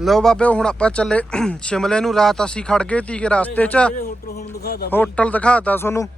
ਲਓ ਬਾਬੇ ਹੁਣ ਆਪਾਂ ਚੱਲੇ ਸ਼ਿਮਲੇ ਨੂੰ। ਰਾਤ ਅਸੀਂ ਖੜ ਗਏ ਤੀ ਕਿ ਰਸਤੇ 'ਚ। ਹੋਟਲ ਹੁਣ ਦਿਖਾਦਾ ਹੋਟਲ ਦਿਖਾਤਾ ਤੁਹਾਨੂੰ।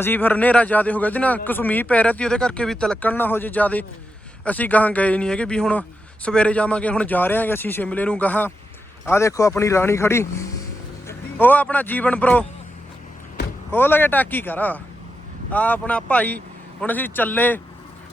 ਅਸੀਂ ਫਿਰ ਹਨੇਰਾ ਜ਼ਿਆਦੇ ਹੋ ਗਿਆ। ਜੀ ਨਾ ਕਸਮੀ ਪੈ ਰਿਹਾ ਤੀ ਉਹਦੇ ਕਰਕੇ ਵੀ ਤਲਕਣ ਨਾ ਹੋ ਜੇ ਜ਼ਿਆਦੇ। ਅਸੀਂ ਗਾਹਾਂ ਗਏ ਨਹੀਂ ਹੈਗੇ ਵੀ ਹੁਣ ਸਵੇਰੇ ਜਾਵਾਂਗੇ ਹੁਣ ਜਾ ਰਹੇ ਹਾਂਗੇ ਅਸੀਂ ਸ਼ਿਮਲੇ ਨੂੰ ਗਾਹਾਂ। ਆ ਦੇਖੋ ਆਪਣੀ ਰਾਣੀ ਖੜੀ। ਉਹ ਆਪਣਾ ਜੀਵਨ ਬ్రో ਹੋ ਲਗੇ ਟਾਕੀ ਕਰ। ਆ ਆਪਣਾ ਭਾਈ। ਹੁਣ ਅਸੀਂ ਚੱਲੇ।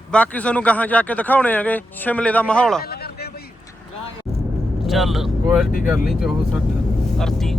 ਬਾਕੀ ਤੁਹਾਨੂੰ ਗਾਹਾਂ ਜਾ ਕੇ ਦਿਖਾਉਣੇ ਹੈਗੇ ਸ਼ਿਮਲੇ ਦਾ ਮਾਹੌਲ। ਚੱਲ। ਕੁਆਲਿਟੀ ਕਰ ਲਈ 64 ਕਰਤੀ।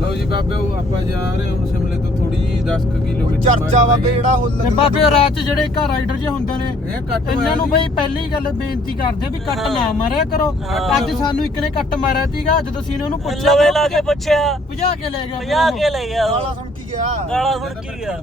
ਲਓ ਜੀ ਬਾਬੇ ਉਹ ਆਪਾਂ ਜਾ ਰਹੇ ਹਾਂ ਹੁਣ ਸ਼ਿਮਲੇ ਤੋਂ ਥੋੜੀ ਜੀ 10 ਕੁ ਕਿਲੋਮੀਟਰ ਚਰਚਾ ਬਾਬੇ ਜਿਹੜਾ ਉਹ ਤੇ ਬਾਬੇ ਰਾਤ 'ਚ ਜਿਹੜੇ ਘਰ ਰਾਈਡਰ ਜੇ ਹੁੰਦੇ ਨੇ ਇਹ ਕੱਟ ਇਹਨਾਂ ਨੂੰ ਬਈ ਪਹਿਲੀ ਗੱਲ ਬੇਨਤੀ ਕਰਦੇ ਆ ਵੀ ਕੱਟ ਨਾ ਮਾਰਿਆ ਕਰੋ। ਅੱਜ ਸਾਨੂੰ ਇੱਕ ਨੇ ਕੱਟ ਮਾਰਿਆ ਸੀਗਾ ਜਦੋਂ ਅਸੀਂ ਉਹਨੂੰ ਪੁੱਛਿਆ ਲਵੇ ਲਾ ਕੇ ਪੁੱਛਿਆ। ਭਜਾ ਕੇ ਲੈ ਗਿਆ ਭਜਾ ਕੇ ਲੈ ਗਿਆ ਗਾਲਾਂ। ਸੁਣ ਕੀ ਗਿਆ। ਗਾਲਾਂ ਸੁਣ ਕੀ ਗਿਆ।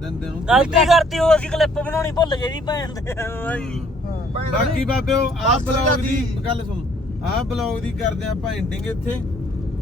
ਦੰਦੇ ਨੂੰ ਗਲਤੀ ਕਰਤੀ ਉਹ ਅਸੀਂ ਕਲਿੱਪ ਬਣਾਉਣੀ ਭੁੱਲ ਗਏ ਜੀ ਭੈਣ ਦੇ। ਬਾਕੀ ਬਾਬੇ ਉਹ ਆਹ ਅਸਲ ਬਲੌਗ ਦੀ ਦੀ- ਗੱਲ ਸੁਣ। ਆਹ ਬਲੌਗ ਦੀ ਕਰਦੇ ਆਪਾਂ ਐਂਡਿੰਗ ਇੱਥੇ।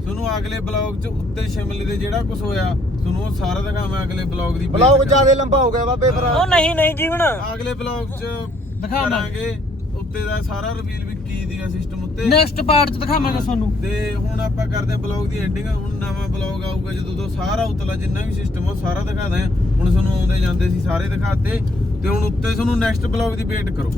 ਤੁਹਾਨੂੰ ਅਗਲੇ ਬਲੌਗ 'ਚ ਉੱਤੇ ਸ਼ਿਮਲੇ ਦੇ ਜਿਹੜਾ ਕੁਝ ਹੋਇਆ ਤੁਹਾਨੂੰ ਉਹ ਸਾਰਾ ਦਿਖਾਵਾਂ ਅਗਲੇ ਬਲੌਗ ਦੀ ਬਲੌਗ ਜ਼ਿਆਦਾ ਲੰਬਾ ਹੋ ਗਿਆ ਬਾਬੇ ਫਿਰ ਉਹ ਨਹੀਂ ਨਹੀਂ ਜੀਵਨ ਅਗਲੇ ਬਲੌਗ 'ਚ ਦਿਖਾਵਾਂਗੇ। ਉੱਤੇ ਦਾ ਸਾਰਾ ਰਿਵੀਲ ਵੀ ਕੀ ਦੀਗਾ ਸਿਸਟਮ ਉੱਤੇ। ਨੈਕਸਟ ਪਾਰਟ 'ਚ ਦਿਖਾਵਾਂਗੇ ਤੁਹਾਨੂੰ। ਤੇ ਹੁਣ ਆਪਾਂ ਕਰਦੇ ਹਾਂ ਬਲੌਗ ਦੀ ਐਂਡਿੰਗ ਹੁਣ ਨਵਾਂ ਬਲੌਗ ਆਊਗਾ ਜਦੋਂ ਤੋਂ ਸਾਰਾ ਉਤਲਾ ਜਿੰਨਾ ਵੀ ਸਿਸਟਮ ਉਹ ਸਾਰਾ ਦਿਖਾਦਾ ਹੈ। ਹੁਣ ਤੁਹਾਨੂੰ ਆਉਂਦੇ ਜਾਂਦੇ ਸੀ ਸਾਰੇ ਦਿਖਾਤੇ। ਤੇ ਹੁਣ ਉੱਤੇ ਤੁਹਾਨੂੰ ਨੈਕਸਟ ਬਲੌਗ ਦੀ ਵੇਟ ਕਰੋ।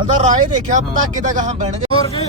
ਹਲ ਤਾਂ ਰਾਏ ਦੇਖਿਆ ਪਟਾਕੇ ਦਾ ਕਹਾਂ ਬਹਿਣਗੇ ਹੋਰ ਕੇ?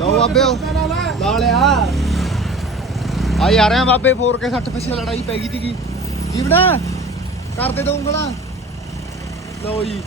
ਲਓ ਬਾਬੇ ਲਾ ਲਿਆ। ਆ ਯਾਰ ਆ ਬਾਬੇ 4K 60 ਪਿੱਛੇ ਲੜਾਈ ਪੈ ਗਈ ਸੀਗੀ। ਜੀਵੜਾ ਕਰ ਦੇ ਦੋ ਉਂਗਲਾਂ। ਲਓ ਜੀ।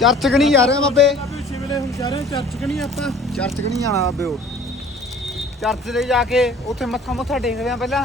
ਚਰਚ ਕਣੀ ਜਾ ਰਹੇ ਆ ਬਾਬੇ ਸ਼ਿਮਲੇ ਹੁਣ ਜਾ ਰਹੇ ਹਾਂ ਚਰਚ ਕਣੀ ਆਪਾਂ। ਚਰਚ ਕਣੀ ਜਾਣਾ ਬਾਬੇ ਉਹ ਚਰਚ ਦੇ ਜਾ ਕੇ ਉੱਥੇ ਮੱਥਾ ਮੁੱਥਾ ਟੇਕਦੇ ਆ ਪਹਿਲਾਂ।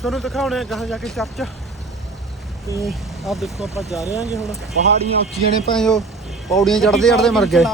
ਤੁਹਾਨੂੰ ਦਿਖਾਉਣੇ ਆ ਗਾਹਾਂ ਜਾ ਕੇ ਚਰਚ। ਤੇ ਆਹ ਦੇਖੋ ਆਪਾਂ ਜਾ ਰਹੇ ਹਾਂਗੇ ਹੁਣ। ਪਹਾੜੀਆਂ ਉੱਚੀਆਂ ਨੇ ਭਾਂਜੋ ਪੌੜੀਆਂ ਚੜਦੇ ਚੜਦੇ ਮਰ ਗਏ।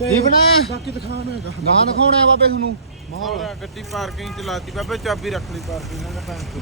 ਤੇ ਜੀਵਨ ਬਾਕੀ ਦਿਖਾਉਣਾ ਹੈਗਾ। ਗਾਂ ਦਿਖਾਉਣਾ ਬਾਬੇ ਤੁਹਾਨੂੰ? ਮਾਹੌਲ। ਗੱਡੀ ਪਾਰਕਿੰਗ ਚਲਾਤੀ ਬਾਬੇ ਚਾਬੀ ਰੱਖ ਲਈ ਪਾਰਕਿੰਗ ਨਾਲ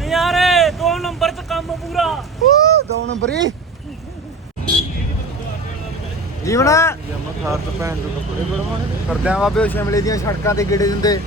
ਨਜ਼ਾਰੇ ਦੋ ਨੰਬਰ 'ਚ ਕੰਮ ਪੂਰਾ। ਦੋ ਨੰਬਰੀ। ਜੀਵਨ ਜਮਾ ਖਾਰ ਤੋਂ ਭੈਣ ਤੋਂ ਕੱਪੜੇ ਬਣਵਾਉਣੇ ਕਰਦੇ ਆ ਬਾਬੇ ਉਹ ਸ਼ਿਮਲੇ ਦੀਆਂ ਸੜਕਾਂ ਤੇ ਗੇੜੇ ਦਿੰਦੇ।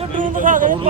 ਨੂੰ ਦਿਖਾ ਦੇ ਉਹ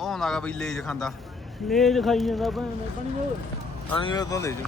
ਆਉਂਦਾਗਾ ਬਈ ਲੇਜ ਖਾਂਦਾ। ਲੈ ਦਿਖਾਈ ਜਾਂਦਾ ਭੈਣ ਨੇ ਪਾਣੀ ਉਹ ਆਣੀ ਉਹ ਤੋਂ ਲੈ ਜੂ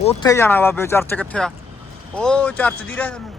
ਉੱਥੇ ਜਾਣਾ ਬਾਬੇ ਚਰਚ ਕਿੱਥੇ ਆ? ਉਹ ਚਰਚ ਦੀ ਰਹਿ ਤੈਨੂੰ।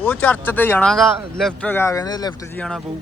ਉਹ ਚਰਚ ਤੇ ਜਾਣਾਗਾ ਲਿਫਟ ਗਾ ਕਹਿੰਦੇ ਲਿਫਟ 'ਚ ਜਾਣਾ ਪਊ।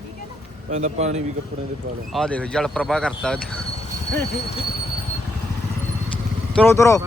ਪੈਂਦਾ ਪਾਣੀ ਵੀ ਕੱਪੜੇ ਦੇ ਪਾ ਲਓ ਆਹ ਦੇਖ ਜਲ ਪ੍ਰਭਾ ਕਰਤਾ ਤਰੋ ਤਰੋ।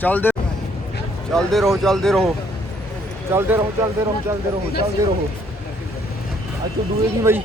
ਚੱਲਦੇ ਚੱਲਦੇ ਰਹੋ ਚੱਲਦੇ ਰਹੋ। ਚੱਲਦੇ ਰਹੋ ਚੱਲਦੇ ਰਹੋ ਚੱਲਦੇ ਰਹੋ ਚੱਲਦੇ ਰਹੋ। ਅੱਜ ਤੋਂ ਦੂਏ ਸੀ ਬਈ।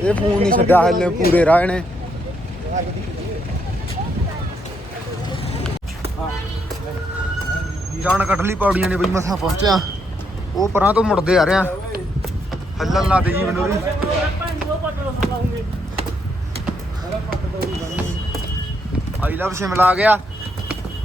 ਇਹ ਫੋਨ ਨਹੀਂ ਛੱਡਿਆ ਹਲੇ ਪੂਰੇ ਰਾਹ ਨੇ। ਜਾਣ ਕੱਢ ਲਈ ਪੌੜੀਆਂ ਨੇ ਬਈ ਮਥਾ ਪਹੁੰਚਿਆ। ਉਹ ਪਰਾਂ ਤੋਂ ਮੁੜਦੇ ਆ ਰਿਆ ਹੱਲਣ ਲਾ ਦੇ ਜੀ ਮੈਨੂੰ ਵੀ। ਆਈ ਲਵ ਸ਼ਿਮਲਾ ਆ ਗਿਆ।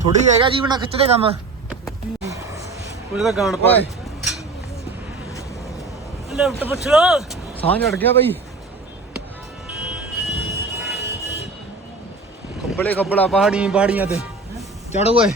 ਥੋੜੀ ਹੈਗਾ ਜੀਵਨਾ ਖਿੱਚਦੇ ਕੰਮ। ਕੁਝ ਤਾਂ ਗਾਣ ਪਾ ਲੈਫਟ ਪੁੱਛ ਲੋ ਸਾਹ ਚੜ ਗਿਆ ਬਈ। ਖੱਬਲੇ ਖੱਬਲਾ ਪਹਾੜੀਆਂ ਪਹਾੜੀਆਂ ਤੇ। ਚੜ ਓਏ।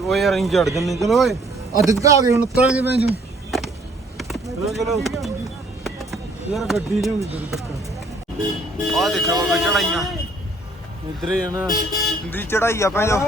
ਉਹ ਯਾਰ ਅਸੀਂ ਚੜ ਜੰਨੇ ਚਲੋ ਓਏ। ਅੱਧ ਤੱਕ ਆ ਗਏ ਹੁਣ ਉਤਰਾਂਗੇ ਮੈਂ ਜੋ ਚਲੋ ਚਲੋ। ਯਾਰ ਗੱਡੀ ਲਿਆਉਂਦੀ ਤੇਰੀ ਤੱਕ ਆ। ਦੇਖੋ ਬਾਬੇ ਚੜਾਈਆਂ। ਇੱਧਰ ਹੀ ਆ ਨਾ। ਦੀ ਚੜਾਈ ਆ ਪੈ ਜੋ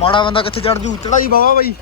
ਮਾੜਾ ਬੰਦਾ ਕਿੱਥੇ ਚੜ ਜੂ? ਚੜਾਈ ਬਈ।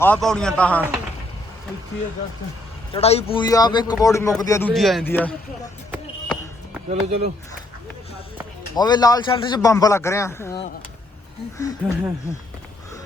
ਆ ਪੌੜੀਆਂ ਤਾਂ ਹਾਂ। ਚੜਾਈ ਪੂਰੀ ਆ ਇੱਕ ਪੌੜੀ ਮੁੱਕਦੀ ਆ ਦੂਜੀ ਆ ਜਾਂਦੀ ਆ। ਚਲੋ ਚਲੋ। ਹੋਵੇ ਲਾਲ ਸ਼ਰਟ 'ਚ ਬੰਬ ਲੱਗ ਰਿਹਾ।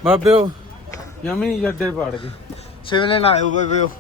ਬਾਬਿਓ ਯਮੀ ਜੱਡੇ ਪਾੜ ਗਏ ਸਿਵਲੇ ਨਾ ਆਇਓ ਬੇਬੇ ਉਹ।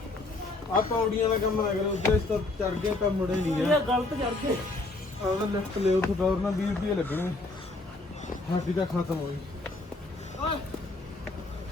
ਆ ਪੌੜੀਆਂ ਦਾ ਕੰਮ ਨਾ ਕਰੋ ਉੱਧਰ ਇਸ ਤੋਂ ਚੜ ਗਿਆ ਤਾਂ ਮੁੜੇ ਨਹੀਂ ਇਹ ਗਲਤ ਚੜ ਕੇ। ਆਹ ਲੈਫਟ ਲਿਓ ਤੋਂ ਟੌਰ ਨਾਲ 20 ਰੁਪਏ ਲੱਗਣੇ। ਸਾਡੀ ਤਾਂ ਖਤਮ ਹੋਈ।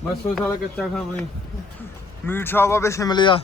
ਮਸੋ ਸਾਲਾ ਕੱਚਾ ਖਾਵਾਂਗੇ ਮੀਟ ਸ਼ਾਪ ਬਾਬੇ ਸ਼ਿਮਲੇ ਆ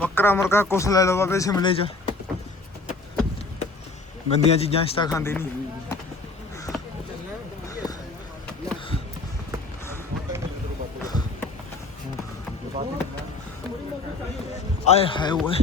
ਬੱਕਰਾ ਮੁਰਗਾ ਕੁਛ ਲੈ ਲਓ ਬਾਬੇ ਸ਼ਿਮਲੇ 'ਚ ਗੰਦੀਆਂ ਚੀਜ਼ਾਂ ਇਸ ਤਾਂ ਖਾਂਦੇ ਨਹੀਂ ਆਏ ਹਾਏ ਓਏ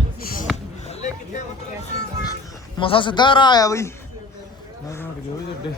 ਮਸਾ ਸਿੱਧਾ ਰਾਹ ਆਇਆ ਬਈ ਨਾ ਘਟ ਗਏ ਉਹ ਜੱਡੇ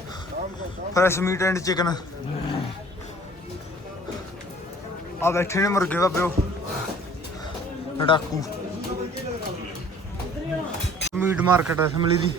ਫਰੈਸ਼ ਮੀਟ ਐਂਡ ਚਿਕਨ। ਆ ਬੈਠੇ ਨੇ ਮੁਰਗੇ ਦਾ ਪਿਓ ਡਾਕੂ ਮੀਟ ਮਾਰਕੀਟ ਹੈ ਸਮਲੀ ਦੀ।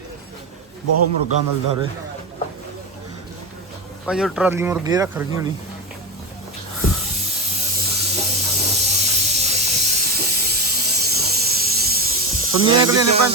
ਬਹੁਤ ਮੁਰਗਾ ਮਿਲਦਾ ਰੇ ਭਾਈ ਉਹ ਟਰਾਲੀ ਮੁਰਗੇ ਰੱਖ ਰਹੀ ਹੋਣੀ ਸੁਣੀਏ ਅਗਲੇ ਨੇ ਪੰਜ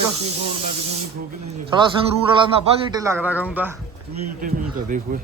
ਸਾਲਾ ਸੰਗਰੂਰ ਵਾਲਾ ਨਾਭਾ ਗੇਟੇ ਲੱਗਦਾ ਕਹੂੰ ਤਾਂ ਮੀਟ ਮੀਟ ਦੇਖੋ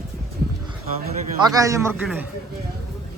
ਸਾਹਮਣੇ ਆ ਕਹੇ ਜੇ ਮੁਰਗੇ ਨੇ।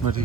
ਮਰੀ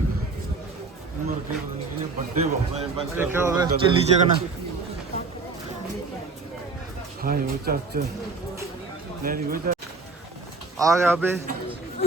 ਮੁਰਗੇ ਨੇ ਵੱਡੇ ਬਹੁਤ ਨੇ ਇੱਕ ਉਹ ਚਿੱਲੀ ਚਿਕਨ। ਹਾਏ ਉਹ ਚਾਚਾ। ਮੇਰੀ ਉਹ ਆ ਗਿਆ ਬੇ।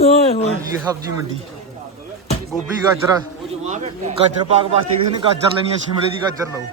ਓਏ ਹੋਏ। ਇਹ ਸਬਜ਼ੀ ਮੰਡੀ। ਗੋਭੀ ਗਾਜਰ। ਗਾਜਰ ਪਾਕ ਵਾਸਤੇ ਕਿਸੇ ਨੇ ਗਾਜਰ ਲੈਣੀ ਹੈ ਸ਼ਿਮਲੇ ਦੀ ਗਾਜਰ ਲਓ।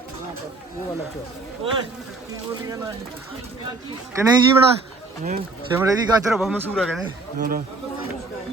ਕਿ ਨਹੀਂ ਜੀ ਬਣਾ ਸ਼ਿਮਲੇ ਦੀ ਗਾਜਰ ਬਹੁਤ ਮਸ਼ਹੂਰ ਆ ਕਹਿੰਦੇ।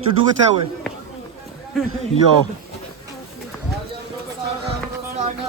ਚੁੱਡੂ ਕਿੱਥੇ ਆ ਓਏ? ਯੋ।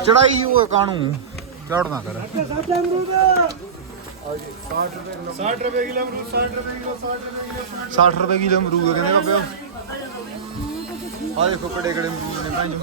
ਚੜਾਈ ਓਏ ਕਾਣੂ। ਚੜ ਨਾ ਕਰ। 60 ਰੁਪਏ ਕਿਲੋ ਅਮਰੂਦ 60 ਰੁਪਏ ਕਿਲੋ 60 ਰੁਪਏ ਕਿਲੋ ਅਮਰੂਦ ਕਹਿੰਦੇ ਬਾਬਿਓ ਆ ਦੇਖੋ ਕੜੇ ਕੜੇ ਅਮਰੂਦ ਨੇ ਭਾਂਜੋ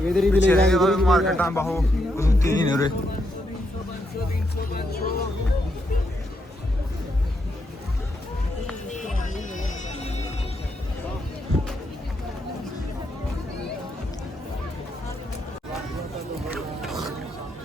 ਇਧਰ ਹੀ ਮਿਲੇਗਾ ਇਧਰ ਹੀ ਮਾਰਕੀਟਾਂ ਬਾਹੋ ਰੁੱਤੀ ਨਹੀਂ ਨੇ ਉਰੇ।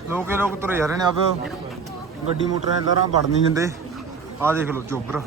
ਲੋਕੇ ਲੋਕ ਤੁਰੇ ਜਾ ਰਹੇ ਨੇ ਆਪ। ਗੱਡੀ ਮੋਟਰਾਂ ਦੇ ਲਰਾਂ ਵੜ ਨਹੀਂ ਦਿੰਦੇ। ਆਹ ਦੇਖ ਲਓ ਚੋਬਰ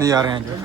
ਨਜ਼ਾਰਿਆਂ 'ਚ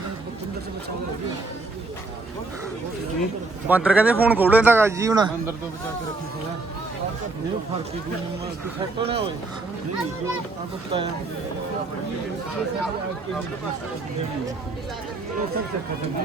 ਬਾਂਦਰ ਕਹਿੰਦੇ ਫੋਨ ਖੋਲ ਲੈਂਦਾ ਜੀ ਹੁਣ। ਅੰਦਰ ਤੋਂ ਬਚਾ ਕੇ ਰੱਖੀ ਸਦਾ ਇਹ ਫ਼ਰਕ ਹੀ ਨਹੀਂ ਕਿ ਸੈੱਟ ਨਾ ਹੋਏ ਨਹੀਂ ਜੋ ਆ ਕੁੱਤਾ ਹੈ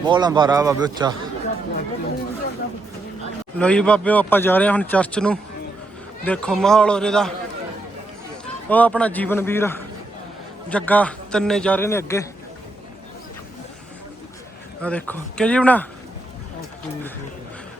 ਬਹੁਤ ਲੰਬਾ ਰਾਹ ਬਾਬੇ ਉੱਚਾ। ਲੋ ਜੀ ਬਾਬਿਓ ਆਪਾਂ ਜਾ ਰਹੇ ਹਾਂ ਹੁਣ ਚਰਚ ਨੂੰ। ਦੇਖੋ ਮਾਹੌਲ ਉਰੇ ਦਾ। ਉਹ ਆਪਣਾ ਜੀਵਨ ਵੀਰ ਜੱਗਾ ਤਿੰਨੇ ਜਾ ਰਹੇ ਨੇ ਅੱਗੇ। ਆ ਦੇਖੋ ਕਿ ਜੀਵਨਾ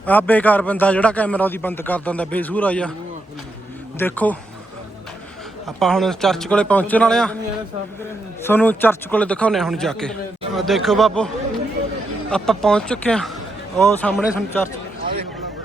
ਆ ਬੇਕਾਰ ਬੰਦਾ ਜਿਹੜਾ ਕੈਮਰਾ ਦੀ ਬੰਦ ਕਰ ਦਿੰਦਾ, ਬੇਸੂਰਾ ਜਿਹਾ ਦੇਖੋ, ਆਪਾਂ ਹੁਣ ਚਰਚ ਕੋਲੇ ਪਹੁੰਚਣ ਵਾਲੇ ਆ। ਤੁਹਾਨੂੰ ਚਰਚ ਕੋਲੇ ਦਿਖਾਉਨੇ ਹੁਣ ਜਾ ਕੇ। ਆ ਦੇਖੋ ਬਾਬੂ, ਆਪਾਂ ਪਹੁੰਚ ਚੁੱਕੇ ਆ। ਉਹ ਸਾਹਮਣੇ ਸਾਨੂੰ ਚਰਚ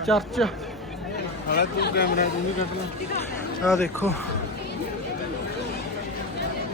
ਚਰਚ। ਹਾਲਾ ਤੂੰ ਕੈਮਰਾ ਤੂੰ ਨਹੀਂ ਕੱਢਣਾ ਆ ਦੇਖੋ।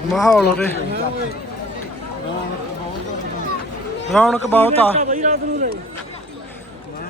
ਮਾਹੌਲ ਉਰੇ। ਰੌਣਕ ਬਹੁਤ ਆ। ਬਈ ਰਾਤ ਨੂੰ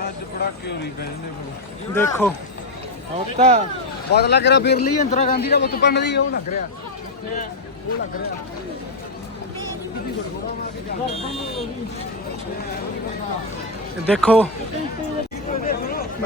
ਅੱਜ ਪੜਾਕੇ ਹੋਣੀ ਪੈਂਦੇ ਦੇਖੋ। ਹੌਤਾ ਬਦਲਾ ਕਰਾ ਫਿਰ ਲਈ ਇੰਦਰਾ ਗਾਂਧੀ ਦਾ ਬੁੱਤ ਪੰਨ ਦੀ ਉਹ ਲੱਗ ਰਿਹਾ। ਉਹ ਲੱਗ ਰਿਹਾ। ਦੇਖੋ।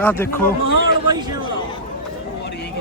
ਆ ਦੇਖੋ।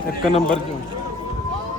ਇੱਕ ਨੰਬਰ ਚ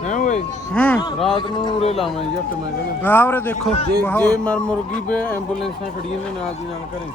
ਹੈ ਓਏ? ਹੂੰ। ਰਾਤ ਨੂੰ ਉਰੇ ਲਾਵਾਂ ਜੱਟ ਮੈਂ ਕਹਿੰਦਾ। ਆ ਉਰੇ ਦੇਖੋ ਜੇ ਮਰ ਮੁਰਗੀ ਪੇ ਐਂਬੂਲੈਂਸਾਂ ਖੜੀਆਂ ਨੇ ਨਾਲ ਦੀ ਨਾਲ ਘਰੇ।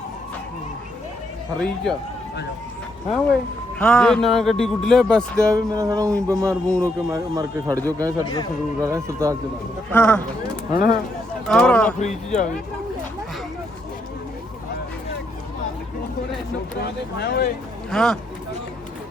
ਹਰੀਜ ਹੈ ਓਏ। ਹਾਂ। ਜੇ ਨਾ ਗੱਡੀ ਗੁੱਡ ਲਿਆ ਬੱਸ ਤੇ ਆਵੇ ਮੇਰਾ ਸਾਲਾ ਉਹੀ ਬਿਮਾਰ ਬੂਰ ਹੋ ਕੇ ਮਰ ਮਰ ਕੇ ਖੜ ਜਾਓ ਕਹਿੰਦੇ ਸਾਡੇ ਤਾਂ ਸੰਗਰੂਰ ਵਾਲਾ ਹਸਪਤਾਲ ਚ ਲਾ ਹਾਂ। ਹਣਾ ਔਰ- ਫ੍ਰੀ ਚ ਜਾਵੇ। ਹੈ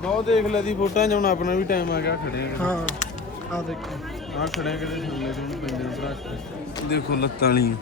ਬਹੁਤ ਦੇਖ ਲੈ ਦੀ ਫੋਟੋਆਂ ਚ ਹੁਣ ਆਪਣਾ ਵੀ ਟਾਈਮ ਆ ਗਿਆ ਖੜੇ ਹਾਂ। ਆ ਦੇਖੋ। ਆ ਖੜੇ ਕਿਤੇ ਸੁਣਲੇ ਨੂੰ ਪੈਂਦੇ ਨੇ ਭਰਾ ਦੇਖੋ ਲੱਤਾਂ ਵਾਲੀ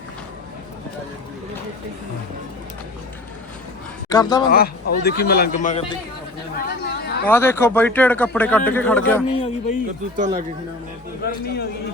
ਕਰਦਾ ਬੰਦਾ? ਆਓ ਦੇਖੀ ਮਲੰਗ ਮਗਰ ਦੇ। ਆ ਦੇਖੋ ਬਈ ਢੇੜ ਕੱਪੜੇ ਕੱਢ ਕੇ ਖੜ ਗਿਆ। ਨਹੀਂ ਆ ਗਈ ਬਈ। ਕਰਤੂਤਾਂ ਲਾ ਕੇ ਖੜਾ ਗਰਮੀ ਆ ਗਈ।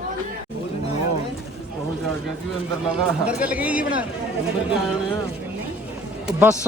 ਉਹ ਜਾ ਗਿਆ ਤੂੰ ਅੰਦਰ ਲਗਾ ਅੰਦਰ ਚੱਲ ਗਈ ਜੀ ਬਣਾ ਅੰਦਰ ਜਾਣੇ ਆ। ਬਸ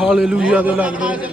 ਹਾਲੇਲੂਇਆ ਦੇ ਲੱਗਦੇ।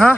ਹਾਂ?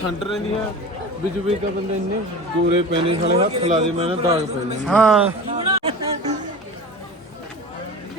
ਠੰਡ ਰਹਿੰਦੀ ਆ। ਵਿੱਚ ਵਿੱਚ ਤਾਂ ਬੰਦੇ ਇੰਨੇ ਗੋਰੇ ਪੈਨੇ ਸਾਲੇ ਹੱਥ ਲਾ ਦੇ ਮੈਂ ਨਾ ਦਾਗ ਪੈਨੇ ਹਾਂ।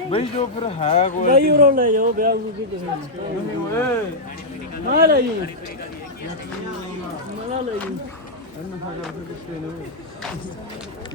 ਬਈ ਜੋ ਫਿਰ ਹੈ ਕੋਈ। ਬਈ ਉਰੋਂ ਲੈ ਜਾਓ ਵਿਆਹ ਨੂੰ ਕੀ ਕਿਸੇ ਨਹੀਂ ਓਏ। ਨਾ ਲੈ ਜੀ ਨਾ ਲੈ ਜੀ ਇਹਨਾਂ ਸਾਗਰ ਦੇ ਕੁੱਤੇ ਨੇ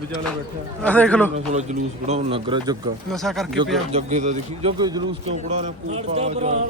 ਵਿਚਾਲੇ ਬੈਠਾ। ਆ ਦੇਖ ਲਓ। ਮੈਂ ਸੋਲਾ ਜਲੂਸ ਕਢਾਉਣ ਲੱਗ ਰਿਹਾ ਜੱਗਾ। ਨਸ਼ਾ ਕਰਕੇ ਜੱਗੇ ਪਿਆ। ਜੱਗੇ ਦਾ ਦੇਖੀ ਜੱਗੇ ਜਲੂਸ ਕਿਉਂ ਕਢਾ ਰਿਹਾ? ਪੂਪਾ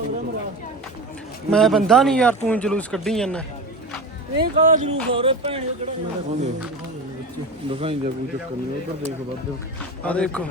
ਮੈਂ ਬੰਦਾ ਨਹੀਂ ਯਾਰ ਤੂੰ ਜਲੂਸ ਕੱਢੀ ਜਾਂਦਾ। ਇਹ ਕਾਹ ਜਲੂਸ ਹੋ ਰਿਹਾ ਭੈਣ ਜਿਹੜਾ ਚ ਦਿਖਾਈ ਜਾ ਕੋਈ ਚੱਕਰ ਨਹੀਂ ਉਧਰ ਦੇਖ ਵੱਧ। ਆ ਦੇਖੋ।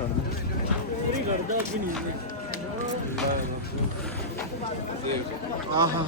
ਆਹਾ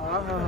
ਆਹਾ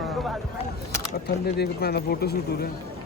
ਆ ਥੱਲੇ ਦੇਖ ਪੈਂਦਾ ਫੋਟੋ ਸ਼ੂਟ ਹੋ ਰਿਹਾ।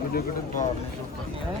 ਵੀਡੀਓ ਕਿਤੇ ਬਾਹਰ ਨੇ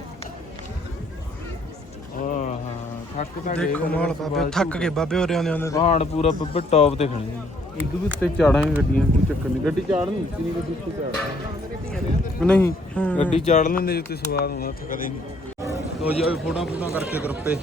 ਆਹ ਹਾਂ? ਥੱਕ ਤਾਂ ਗਏ ਦੇਖੋ ਮਾਲ ਬਾਬੇ ਥੱਕ ਗਏ ਬਾਬੇ ਹੋਰੇ ਆਉਂਦੇ ਆਉਂਦੇ। ਪਹਾੜ ਪੂਰਾ ਬੱਬੇ ਟੌਪ ਤੇ ਖੜੇ ਆ ਇਦੋਂ ਵੀ ਉੱਤੇ ਚਾੜਾਂਗੇ ਗੱਡੀਆਂ ਕੋਈ ਚੱਕਰ ਨਹੀਂ। ਗੱਡੀ ਚਾੜ ਨਹੀਂ ਕਿੰਨੀ ਗੱਡੀ ਉੱਤੇ ਚਾੜ। ਨਹੀਂ। ਗੱਡੀ ਚਾੜ ਲੈਂਦੇ ਜਿੱਤੇ ਸਵਾਦ ਆਉਂਦਾ ਉੱਥੇ ਕਦੇ ਨਹੀਂ। ਲੋ ਜੀ ਫੋਟੋ ਫੋਟੋ ਕਰਕੇ ਗਰੁੱਪੇ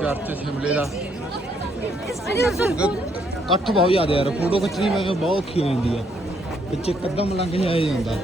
ਚਰਚ ਸ਼ਿਮਲੇ ਦਾ। ਅੱਠ ਬਹੁਤ ਜ਼ਿਆਦਾ ਯਾਰ ਫੋਟੋ ਖਿੱਚਣੀ ਮੈਂ ਕਿਹਾ ਬਹੁਤ ਔਖੀ ਹੋ ਜਾਂਦੀ ਆ। ਪਿੱਛੇ ਕਦਮ ਲੰਘ ਜਾਇਆ ਜਾਂਦਾ।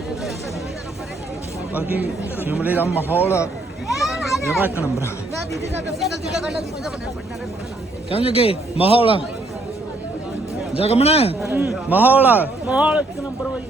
ਬਾਕੀ ਸ਼ਿਮਲੇ ਦਾ ਮਾਹੌਲ ਜਮਾ ਇੱਕ ਨੰਬਰ ਆ। ਕਿਉਂ ਜਗੇ? ਮਾਹੌਲ ਜਗਮਣਾ? ਮਾਹੌਲ ਆ। ਮਾਹੌਲ ਇੱਕ ਨੰਬਰ ਬਾਈ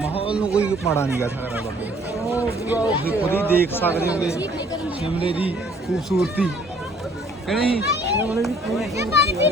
ਮਾਹੌਲ ਨੂੰ ਕੋਈ ਮਾੜਾ ਨਹੀਂ ਕਹਿ ਸਕਦਾ ਬਾਬੇ। ਤੁਸੀਂ ਖੁਦ ਹੀ ਦੇਖ ਸਕਦੇ ਹੋਗੇ ਸ਼ਿਮਲੇ ਦੀ ਖੂਬਸੂਰਤੀ। ਕਿ ਨਹੀਂ?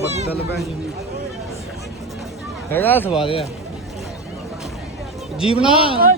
ਬੱਦਲ ਭੈਣ ਜੀ ਹੈਗਾ ਸਵਾਦ ਆ? ਜੀਵਨਾ?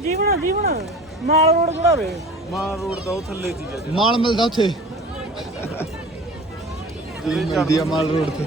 ਜੀਵਨ ਜੀਵਨ। ਮਾਲ ਰੋਡ ਕਿਹੜਾ ਰੇ ਮਾਰ ਰੋਡ ਦਾ ਉਹ ਥੱਲੇ ਸੀ ਜਾ ਮਾਲ ਮਿਲਦਾ ਉੱਥੇ। ਜੀ ਮਿਲਦੀ ਆ ਮਾਲ ਰੋਡ ਤੇ।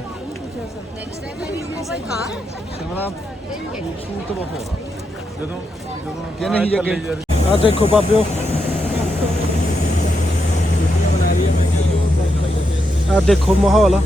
ਸ਼ਿਮਲਾ ਖੂਬਸੂਰਤ ਬਹੁਤ ਆ। ਜਦੋਂ ਜਦੋਂ ਕਿ ਨਹੀਂ ਜੱਗੇ? ਆ ਦੇਖੋ ਬਾਬਿਓ। ਆ ਦੇਖੋ ਮਾਹੌਲ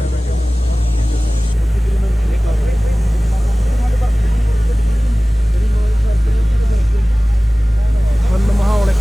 ਫੁੱਲ ਮਾਹੌਲ ਇੱਕ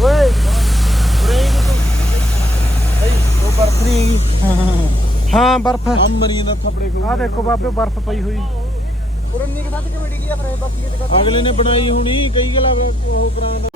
ਨੰਬਰ ਆ ਓਏ ਉਹ ਬਰਫ ਨਹੀਂ ਹੈਗੀ। ਹਾਂ ਬਰਫ ਆ ਮਰੀ ਨਾ ਥੱਪੜੇ ਆ ਦੇਖੋ ਬਾਬਿਓ ਬਰਫ ਪਈ ਹੋਈ। ਅਗਲੇ ਨੇ ਬਣਾਈ ਹੋਣੀ ਕਈ ਗਲਾ ਉਹ ਕਰਾਉਣ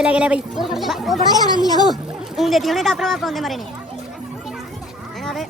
ਆਇਆ ਦੋਏ ਲੈ ਗਏ ਲੈ ਬਈ। ਉਹ ਬੜਾ ਜਿਹਾ ਨਹੀਂ ਆ ਉਹ ਉਹ ਦੇਤੀ ਉਹਨੇ ਤਾਂ ਪ੍ਰਭਾਵ ਪਾਉਂਦੇ ਮਰੇ ਨੇ। ਇਹਨਾਂ ਦੇ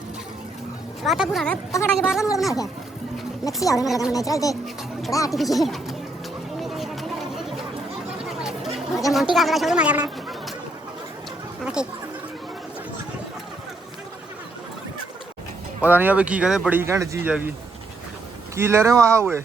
ਰਾਤਾ ਪੂਰਾ ਨਾ ਪਹਾੜਾਂ ਦੇ ਬਾਹਰ ਦਾ ਮੋੜ ਬਣਾ ਰੱਖਿਆ। ਨਕਸ਼ੀ ਆਉਣੇ ਮੇਰਾ ਕੰਮ ਨੈਚੁਰਲ ਤੇ ਬੜਾ ਆਰਟੀਫੀਸ਼ੀਅਲ ਜੇ ਮੌਂਟੀ ਦਾ ਸ਼ੋਰੂਮ ਆ ਗਿਆ ਆਪਣਾ। ਆ ਠੀਕ ਪਤਾ ਨਹੀਂ ਆਵੇ ਕੀ ਕਹਿੰਦੇ ਬੜੀ ਘੈਂਟ ਚੀਜ਼ ਹੈਗੀ ਕੀ ਲੈ ਰਹੇ ਹੋ ਆਹ ਓਏ?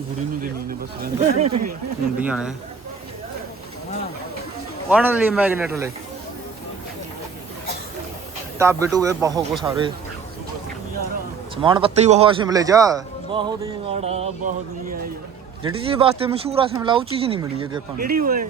ਗੁੜੀ ਨੂੰ ਦੇਣੀ ਨੇ। ਬਸ ਰਹਿੰਦਾ ਮੁੰਡੀਆਂ ਨੇ। ਉਹਨਾਂ ਲਈ ਮੈਗਨੇਟ ਲੈ ਟਾਬੇ ਟੂਬੇ ਬਹੁਤ ਕੋ ਸਾਰੇ। ਸਮਾਨ ਪੱਤਾ ਹੀ ਬਹੁਤ ਆ ਸ਼ਿਮਲੇ ਚ। ਬਹੁਤ ਹੀ ਮਾੜਾ ਬਹੁਤ ਹੀ ਆ ਯਾਰ ਜਿਹੜੀ ਚੀਜ਼ ਵਾਸਤੇ ਮਸ਼ਹੂਰ ਆ ਸ਼ਿਮਲਾ ਉਹ ਚੀਜ਼ ਨਹੀਂ ਮਿਲੀ ਅੱਗੇ ਆਪਾਂ ਨੂੰ। ਕਿਹੜੀ ਓਏ?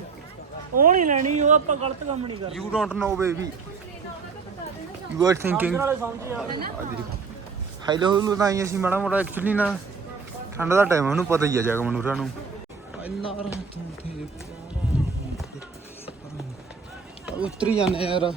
ਉਹ ਨਹੀਂ ਲੈਣੀ ਉਹ ਆਪਾਂ ਗਲਤ ਕੰਮ ਨਹੀਂ ਕਰਦੇ। You don't know baby you are thinking ਨਾਲੇ ਸਮਝ ਹੈਲੋ ਤਾਂ ਆਈ ਅਸੀਂ ਮਾੜਾ ਮੋਟਾ ਐਕਚੁਅਲੀ ਨਾ ਠੰਡ ਦਾ ਟਾਈਮ ਉਹਨੂੰ ਪਤਾ ਹੀ ਆ ਜਗ ਮਨੂਰਾ ਨੂੰ। ਇੰਨਾ ਰਾਤ ਹੁੰਦੇ ਉਤਰੀ ਜਾਂਦੇ ਯਾਰ।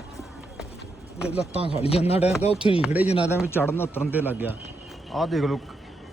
ਲੱਤਾਂ ਖੜ ਜਾਂਦਾ ਟਾਈਮ ਤਾਂ, ਉੱਥੇ ਨਹੀਂ ਖੜੇ ਜਿੰਨਾ ਟਾਈਮ ਚੜਨ ਉਤਰਨ ਤੇ ਲੱਗ ਗਿਆ। ਆਹ ਦੇਖ ਲੋ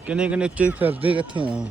ਕਿੰਨੇ ਕਿੰਨੇ ਉੱਚੇ ਫਿਰਦੇ ਕਿੱਥੇ ਆ।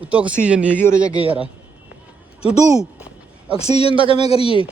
ਉੱਤੋਂ ਆਕਸੀਜਨ ਨਹੀਂ ਹੈਗੀ ਉਰੇ ਜੱਗੇ ਯਾਰ। ਚੁੱਡੂ ਆਕਸੀਜਨ ਦਾ ਕਿਵੇਂ ਕਰੀਏ?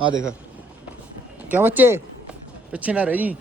ਆ ਦੇਖ। ਕਿਆ ਬੱਚੇ? ਪਿੱਛੇ ਨਾ ਰਹਿ ਜੀ।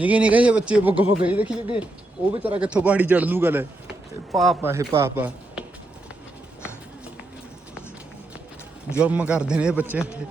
ਨਿੱਕੇ ਨਿੱਕੇ ਜਿਹੇ ਬੱਚੇ ਬੁੱਗ ਬੁੱਗ ਜੀ ਦੇਖੀ ਜੱਗੇ। ਉਹ ਵਿਚਾਰਾ ਕਿੱਥੋਂ ਪਹਾੜੀ ਚੜ ਲੂਗਾ ਲੈ। ਇਹ ਪਾਪ ਆ, ਇਹ ਪਾਪ ਆ। ਜੁਰਮ ਕਰਦੇ ਨੇ ਇਹ ਬੱਚੇ। ਇੱਥੇ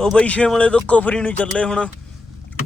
ਉਹ ਬਈ ਸ਼ਿਮਲੇ ਤੋਂ ਕੁਫਰੀ ਨੂੰ ਚੱਲੇ ਹੁਣ।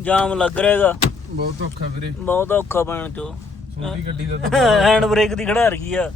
ਜਾਮ ਲੱਗ ਰਿਹਾਗਾ ਬਹੁਤ ਔਖਾ ਵੀਰੇ। ਬਹੁਤ ਔਖਾ ਪੈਣ ਚੋ। ਛੋਟੀ ਗੱਡੀ ਦਾ ਤਾਂ ਹੈਂਡ ਬ੍ਰੇਕ ਦੀ ਖੜਾ ਰਹੀ ਆ।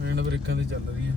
ਹੈਂਡ ਬ੍ਰੇਕਾਂ ਤੇ ਚੱਲ ਰਹੀ ਹੈ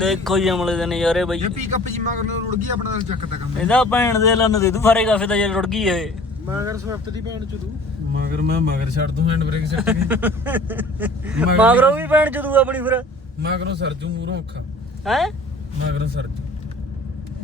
ਦੇਖੋ ਸ਼ਿਮਲੇ ਦੇ ਨਜ਼ਾਰੇ ਬਈ। ਇਹ ਪਿਕਅਪ ਜਿੰਮਾ ਕਰਨ ਨੂੰ ਰੁੜ ਗਈ ਆਪਣਾ ਨਾਲ ਚੱਕ ਦਾ ਕੰਮ। ਇਹਦਾ ਭੈਣ ਦੇ ਲੰਨ ਦੇ ਦੂ ਫਾਰੇ ਕਾਫੇ ਦਾ ਜੇ ਰੁੜ ਗਈ ਏ ਮਗਰ ਸਵਿਫਟ ਦੀ ਭੈਣ ਚ ਤੂੰ ਮਗਰ ਮੈਂ ਮਗਰ ਛੱਡ ਦੂੰ ਹੈਂਡ ਬ੍ਰੇਕ ਛੱਡ ਕੇ ਮਗਰੋਂ ਵੀ ਭੈਣ ਚ ਦੂ ਆਪਣੀ ਫਿਰ। ਮਗਰੋਂ ਸਰਜੂ ਮੂਹਰੋਂ ਔਖਾ ਹੈ? ਮਗਰੋਂ ਸਰਜੂ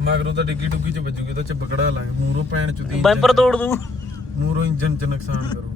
ਮਗਰੋਂ ਤਾਂ ਡਿੱਗੀ ਡੁੱਗੀ ਚ ਵੱਜੂਗੀ ਤਾਂ ਚੱਬਕੜਾ ਲਾਂਗੇ। ਮੂਹਰੋਂ ਪੈਣ ਚ ਦੀ ਬੈਂਪਰ ਤੋੜ ਦੂ। ਮੂਹਰੋਂ ਇੰਜਨ ਚ ਨੁਕਸਾਨ ਕਰੂਗੀ।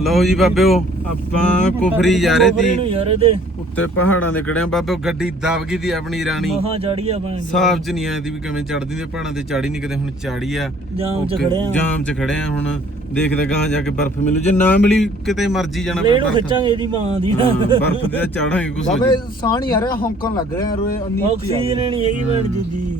ਲਓ ਜੀ ਬਾਬਿਓ ਆਪਾਂ ਕੁਫਰੀ ਜਾ ਰਹੇ ਸੀ। ਉੱਤੇ ਪਹਾੜਾਂ ਦੇ ਕੜਿਆਂ ਬਾਬਿਓ ਗੱਡੀ ਦਬ ਗਈ ਦੀ ਆਪਣੀ ਰਾਣੀ। ਮਹਾ ਜਾੜੀ ਆ ਦੀ। ਸਾਫ਼ ਚ ਨਹੀਂ ਆਈ ਦੀ ਵੀ ਕਿਵੇਂ ਚੜਦੀ ਤੇ ਪਹਾੜਾਂ ਤੇ ਚੜੀ ਨਹੀਂ ਕਦੇ ਹੁਣ ਚਾੜੀ ਆ। ਜਾਮ ਚ ਓਕੇ, ਖੜੇ ਆ ਜਾਮ ਚ ਹੁਣ। ਦੇਖਦੇ ਗਾਂ ਜਾ ਕੇ ਬਰਫ਼ ਮਿਲੂ। ਜੇ ਨਾ ਮਿਲੀ ਕਿਤੇ ਮਰਜ਼ੀ ਜਾਣਾ ਲੈ ਨੂੰ ਬਰਫ਼ ਖਿੱਚਾਂਗੇ ਇਹਦੀ ਮਾਂ ਦੀ। ਬਰਫ਼ ਤੇ ਚਾੜਾਂਗੇ ਕੁਛ ਬਾਬੇ ਸਾਹ ਨਹੀਂ ਆ ਰਿਹਾ ਹੌਂਕਣ ਲੱਗ ਰਿਹਾ ਯਾਰ ਓਏ ਅੰਨੀ ਆਕਸੀਜਨ ਨਹੀਂ ਹੈਗੀ ਭੈਣ ਜੀ ਦੀ।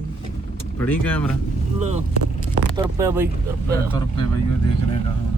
ਫੜੀ ਕੈਮਰਾ। ਲੋ ਤੁਰ ਪਿਆ ਬਈ ਤੁਰ ਪਿਆ। ਤੁਰ ਪਏ ਬਈ ਉਹ ਦੇਖ ਰਹੇਗਾ ਹੁਣ।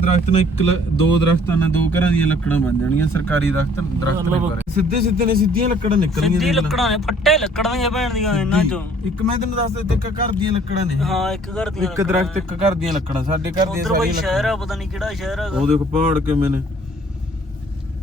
ਦਰਖਤ ਨਾਲ ਇੱਕ ਲ- ਦੋ ਦਰਖਤਾਂ ਨਾਲ ਦੋ ਘਰਾਂ ਦੀਆਂ ਲੱਕੜਾਂ ਬਣ ਜਾਣੀਆਂ ਸਰਕਾਰੀ ਦਰਖਤ ਦਰਖਤ ਨੇ ਪਰ। ਸਿੱਧੇ ਸਿੱਧੇ ਨੇ ਸਿੱਧੀਆਂ ਲੱਕੜਾਂ ਨਿਕਲਣੀਆਂ ਸਿੱਧੀ ਦੇਖ ਲੈ। ਲੱਕੜਾਂ ਨੇ ਫੱਟੇ ਲੱਕੜਾਂ ਦੀਆਂ ਭੈਣ ਦੀਆਂ ਇਹਨਾਂ ਚੋਂ। ਇੱਕ ਮੈਂ ਤੈਨੂੰ ਦੱਸਦਾ ਇੱਥੇ ਇੱਕ ਘਰ ਦੀਆਂ ਲੱਕੜਾਂ ਨੇ ਹਾਂ ਇੱਕ ਘਰ ਦੀਆਂ ਇੱਕ ਦਰਖਤ ਇੱਕ ਘਰ ਦੀਆਂ ਲੱਕੜਾਂ ਸਾਡੇ ਘਰ ਦੀਆਂ ਉਧਰ ਬਈ ਸਾਰੀਆਂ ਸ਼ਹਿਰ ਆ ਪਤਾ ਨਹੀਂ ਕਿਹੜਾ ਸ਼ਹਿਰ ਹੈਗਾ ਉਹ ਦੇਖੋ ਪਹਾੜ ਕਿਵੇਂ ਨੇ।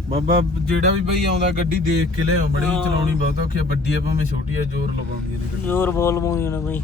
ਬਾਬਾ ਜਿਹੜਾ ਵੀ ਬਈ ਆਉਂਦਾ ਗੱਡੀ ਦੇਖ ਕੇ ਲਿਆਓ ਬੜੀ ਚਲਾਉਣੀ ਬਹੁਤ ਔਖੀ ਆ ਵੱਡੀ ਆ ਭਾਵੇਂ ਛੋਟੀ ਆ ਜ਼ੋਰ ਲਵਾਉਂਦੀ ਨੇ ਗੱਡੀ ਜ਼ੋਰ ਬੋਲ ਪਾਉਂਦੀਆਂ ਨੇ ਬਈ।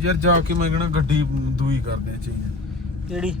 ਯਾਰ ਜਾ ਕੇ ਮੈਂ ਕਹਣਾ ਗੱਡੀ ਦੂਈ ਕਰਦੇ ਆ ਚੇਂਜ। ਕਿਹੜੀ?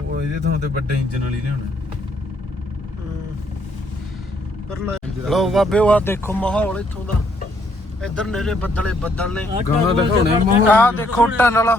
ਉਹ ਇਹਦੇ ਥਾਂ ਤੇ ਵੱਡੇ ਇੰਜਨ ਵਾਲੀ ਲਿਆਉਣਾ। ਪਰ ਲੋ ਬਾਬੇ ਉਹ ਆ ਦੇਖੋ ਮਾਹੌਲ ਇੱਥੋਂ ਦਾ। ਇੱਧਰ ਨੇਰੇ ਬੱਦਲੇ ਬੱਦਲ ਨੇ। ਗਾਹਾਂ ਦਿਖਾਉਣੇ ਮਾਹੌਲ। ਆਹ ਦੇਖੋ ਟਨਲ। ਆ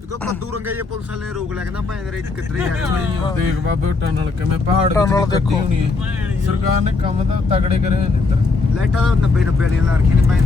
ਦੇਖੋ ਕੱਦੂ ਰੰਗੇ ਜੇ ਪੁਲਿਸ ਵਾਲੇ ਨੇ ਰੋਕ ਲਿਆ ਕਹਿੰਦਾ ਭੈਣ ਦੇ ਕਿੱਧਰੇ ਜਾ ਰਹੇ ਦੇਖ ਬਾਬੇ ਟਨਲ ਕਿਵੇਂ ਪਹਾੜ ਵਿੱਚ ਟਨਲ ਦੀ ਕੱਢੀ ਦੇਖੋ। ਹੋਣੀ ਹੈ। ਸਰਕਾਰ ਨੇ ਕੰਮ ਤਾਂ ਤਗੜੇ ਕਰੇ ਹੋਏ ਨੇ ਇੱਧਰ। ਲਾਈਟਾਂ 90 90 ਵਾਲੀਆਂ ਲਾ ਰੱਖੀਆਂ ਨੇ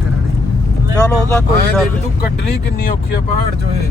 ਚਲੋ ਉਹਦਾ ਕੋਈ ਗੱਲ ਦੇਖ ਤੂੰ ਕੱਢਣੀ ਕਿੰਨੀ ਔਖੀ ਆ ਪਹਾੜ ਚੋਂ ਇਹ।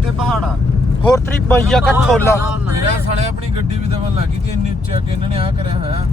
ਉੱਤੇ ਪਹਾੜਾ। ਹੋਰ ਤਰੀ ਪਈਆ ਕਾ ਠੋਲਾ ਮੇਰਾ ਸਾਲੇ ਆਪਣੀ ਗੱਡੀ ਵੀ ਦਬਨ ਲੱਗੀ ਤੇ ਇੰਨੀ ਉੱਚੀ ਕੇ ਇਹਨਾਂ ਨੇ ਆ ਕਰਿਆ ਹੋਇਆ।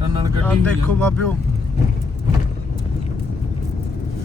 ਟਨਲ ਆਹ ਗੱਡੀ ਦੇਖੋ। ਬਾਬਿਓ।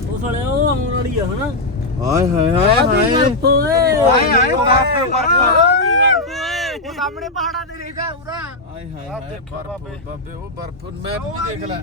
ਉਹ ਸਾਲੇ ਉਹ ਆਉਣ ਵਾਲੀ ਆ ਹਨਾ? ਹਾਏ ਹਾਏ ਹਾਏ ਹਾਏ। ਓਏ ਹਾਏ ਹਾਏ ਬਾਬੇ ਓਏ ਸਾਹਮਣੇ ਪਹਾੜਾਂ ਦੇ ਰੇਗਾ ਉਰਾ। ਹਾਏ ਹਾਏ ਆਹ ਹਾਏ ਦੇਖੋ ਬਾਬੇ। ਬਾਬੇ ਉਹ ਬਰਫ। ਮੈਪ ਵੀ ਦੇਖ ਲੈ।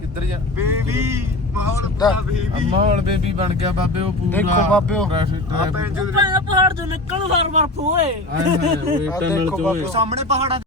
ਕਿੱਧਰ ਜਾ ਬੇਬੀ। ਮਾਹੌਲ ਸਿੱਧਾ। ਪੂਰਾ ਬੇਬੀ ਮਾਹੌਲ ਬੇਬੀ ਬਣ ਗਿਆ ਬਾਬੇ ਉਹ ਪੂਰਾ ਦੇਖੋ ਬਾਬੇ ਉਹ। ਟ੍ਰੈਫਿਕ ਆ ਭੈਣ ਜੋ ਭਾਵੇਂ ਪਹਾੜ ਚੋਂ ਨਿਕਲ ਫਰ ਬਰਫ ਓਏ ਹਾਏ ਹਾਏ ਓਏ ਆਹ ਟਨਲ ਦੇਖੋ ਚੋਂ ਬਾਬੇ। ਓਏ। ਸਾਹਮਣੇ ਪਹਾੜਾ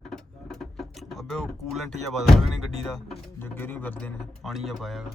ਅਬੇ ਉਹ ਕੂਲੈਂਟ ਜਿਹਾ ਬਦਲ ਰਹੇ ਨੇ ਗੱਡੀ ਦਾ। ਜੱਗੇ ਨੂੰ ਕਰਦੇ ਨੇ ਪਾਣੀ ਜਿਹਾ ਪਾਇਆਗਾ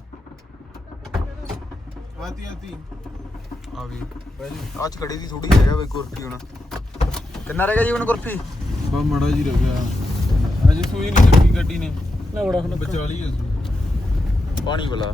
ਆਤੀ ਆਤੀ। ਆ ਵੀ। ਆਜ ਖੜੀ ਦੀ ਥੋੜੀ ਹੈਗਾ ਬਈ ਕੁਰਫੀ ਹੁਣ। ਕਿੰਨਾ ਰਹੇਗਾ ਜੀ ਹੁਣ ਕੁਰਫੀ ਬਾ ਮੜਾ ਜੀ ਰੁਕਿਆ ਅਜੇ ਸੂਈ ਨਹੀਂ ਲੱਗੀ ਗੱਡੀ ਨੇ। ਨਾ ਬੜਾ ਹੁਣ ਬਚਾ ਲਈ ਸੂਈ ਪਾਣੀ ਵਾਲਾ।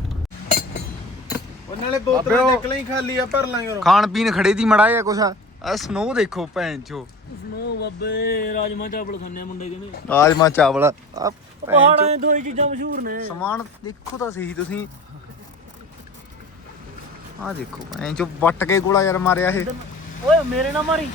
ਉਹ ਨਾਲੇ ਬਾਬੇ ਬੋਤਲਾਂ ਉਹ- ਨਿਕਲਾਂ ਹੀ ਖਾਲੀ ਆ ਭਰ ਲਾਂਗੇ ਉਹ ਖਾਣ ਪੀਣ ਖੜੇ ਦੀ ਮੜਾ ਜਿਹਾ ਕੁਛ ਆ। ਸਨੋ ਦੇਖੋ ਭੈਣ ਚੋ। ਸੁਣੋ ਬਾਬੇ ਰਾਜਮਾ ਚਾਵਲ ਖਾਣੇ ਮੁੰਡੇ ਕਹਿੰਦੇ। ਰਾਜਮਾ ਚਾਵਲ ਆ। ਪਹਾੜਾਂ 'ਚ। ਦੋ ਹੀ ਚੀਜ਼ਾਂ ਮਸ਼ਹੂਰ ਨੇ। ਸਮਾਨ ਦੇਖੋ ਤਾਂ ਸਹੀ ਤੁਸੀਂ। ਆ ਦੇਖੋ ਭੈਣ ਚੋ ਵੱਟ ਕੇ ਗੋਲਾ ਯਾਰ ਮਾਰਿਆ ਇਹ। ਓਏ ਮੇਰੇ ਨਾਲ ਮਾਰੀ।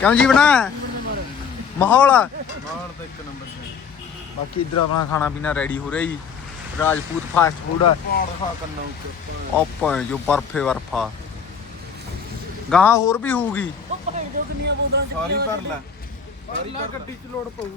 ਕਿਉਂ ਜੀ ਬਣਾ? ਮਾਹੌਲ ਆ। ਮਾਰ ਤਾਂ ਇੱਕ ਨੰਬਰ ਤੇ। ਬਾਕੀ ਇਧਰ ਆਪਣਾ ਖਾਣਾ ਪੀਣਾ ਰੈਡੀ ਹੋ ਰਿਹਾ ਜੀ। ਰਾਜਪੂਤ ਫਾਸਟ ਫੂਡ ਆ ਪਹਾੜ ਖਾ ਕੰਨਾ ਉੱਤੇ ਆਪਾਂ ਜੋ ਬਰਫੇ ਬਰਫਾ ਗਾਹਾਂ ਹੋਰ ਵੀ ਹੋਊਗੀ। ਉਹ ਭਾਈ ਦੋ ਕਿੰਨੀਆਂ ਬੋਤਲਾਂ ਸਾਰੀ ਭਰ ਲੈ। ਸਾਰੀ ਭਰ ਗੱਡੀ ਚ ਲੋੜ ਪਊ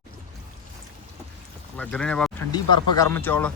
ਲੱਗ ਰਹੇ ਨੇ ਬਾ ਠੰਡੀ ਬਰਫ ਗਰਮ ਚੌਲ।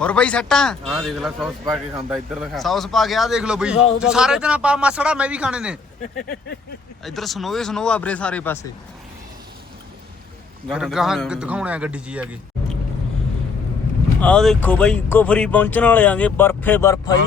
ਹੋਰ ਬਈ ਸੱਟਾਂ ਆਹ ਦੇਖ ਲੈ ਸੌਸ ਪਾ ਕੇ ਖਾਂਦਾ ਇੱਧਰ ਦਿਖਾ। ਸੌਸ ਪਾ ਕੇ ਆ ਦੇਖ ਲਓ ਬਈ। ਸੌਸ ਪਾ ਕੇ ਸਾਰੇ ਦਿਨ ਆਪਾਂ ਮਸੜਾ ਮੈਂ ਵੀ ਖਾਣੇ ਨੇ। ਇੱਧਰ ਸਨੋਵੇ ਸਨੋ ਆਬਰੇ ਸਾਰੇ ਪਾਸੇ। ਗਾਹਾਂ ਗਾਹਾਂ ਦਿਖਾਉਣੇ ਦਿਖਾਉਣੇ ਆ ਗੱਡੀ 'ਚ ਹੀ ਆ ਕੇ। ਆ ਦੇਖੋ ਬਾਈ ਕੁਫਰੀ ਪਹੁੰਚਣ ਵਾਲੇ ਆਂਗੇ ਬਰਫੇ ਬਰਫ ਆਈ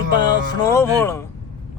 ਸਨੋਫਾਲ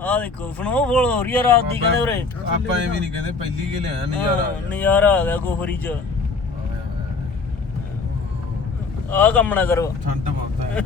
ਆ ਦੇਖੋ ਸਨੋਫਾਲ ਹੋ ਰਹੀ ਆ ਰਾਤ ਦੀ ਕਹਿੰਦੇ ਉਰੇ। ਆਪਾਂ ਐਵੇਂ ਨਹੀਂ ਕਹਿੰਦੇ ਪਹਿਲੀ ਕੇ ਲਿਆ ਨਜ਼ਾਰਾ ਨਜ਼ਾਰਾ ਆ ਗਿਆ ਕੁਫਰੀ 'ਚ। ਆ ਕੰਮ ਨਾ ਕਰੋ। ਠੰਡ ਬਹੁਤ ਹੈ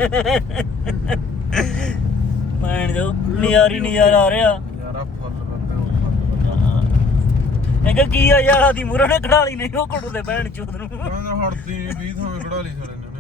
ਭੈਣ ਜੋ ਨਜ਼ਾਰੀ ਨਜ਼ਾਰਾ ਆ ਰਿਹਾ। ਯਾਰਾ ਫੁੱਲ ਬੰਦਾ ਉਹ ਫੁੱਲ ਇਹ ਕਿ ਕੀ ਆ ਯਾਰ ਆਦੀ ਮੁਰੇ ਨੇ ਖੜਾ ਲਈ ਨਹੀਂ ਉਹ ਕੁੱਟ ਦੇ ਭੈਣ ਚੋਦ ਨੂੰ। ਹੜਦੀ 20 ਥਾਵੇਂ ਕਢਾ ਲਈ ਨੇ। ਉਹਨੇ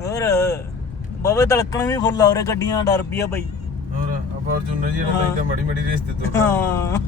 ਹੋਰ ਬਾਬੇ ਤਲਕਣ ਵੀ ਫੁੱਲ ਆ ਉਰੇ ਗੱਡੀਆਂ ਡਰ ਵੀ ਆ ਬਾਈ। ਹੋਰ ਆ ਫਾਰਚੂਨਰ ਜੀ ਨੇ ਤਾਂ ਮੜੀ ਮੜੀ ਰੇਸ ਤੇ ਹਾਂ।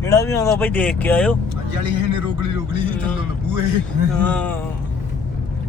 ਜਿਹੜਾ ਵੀ ਆਉਂਦਾ ਬਾਈ ਦੇਖ ਕੇ ਆਇਓ। ਅੱਜ ਵਾਲੀ ਇਹਨੇ ਰੋਗਲੀ ਰੋਗਲੀ ਚੱਲੋ ਲੱਭੂ ਇਹ। ਹਾਂ।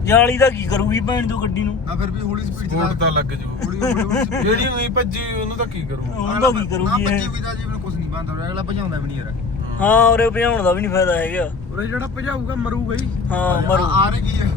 ਜਾਲੀ ਦਾ ਕੀ ਕਰੂਗੀ ਭੈਣ ਤੋਂ ਗੱਡੀ ਨੂੰ? ਨਾ ਫਿਰ ਵੀ ਹੌਲੀ ਸਪੀਡ ਤਾਂ ਲੱਗ ਜੂ। ਹੌਲੀ ਹੌਲੀ ਹੌਲੀ speed ਜਿਹੜੀ ਨਹੀਂ ਭੱਜੀ ਉਹਨੂੰ ਤਾਂ ਕੀ ਕਰੂ ਉਹਦਾ ਕੀ ਨਾ ਕਰੂਗੀ ਭੱਜੀ ਇਹ ਵੀ ਤਾਂ ਜੀਵਨ ਕੁਝ ਨਹੀਂ ਬੰਦ ਅਗਲਾ ਭਜਾਉਂਦਾ ਵੀ ਨਹੀਂ ਯਾਰ ਹਾਂ। ਉਰੇ ਭਜਾਉਣ ਦਾ ਵੀ ਨਹੀਂ ਫਾਇਦਾ ਹੈਗਾ। ਉਰੇ ਜਿਹੜਾ ਭਜਾਊਗਾ ਮਰੂਗਾ ਹੀ। ਹਾਂ ਮਰੂ। ਆ ਰਹੀ ਕੀ ਹੈ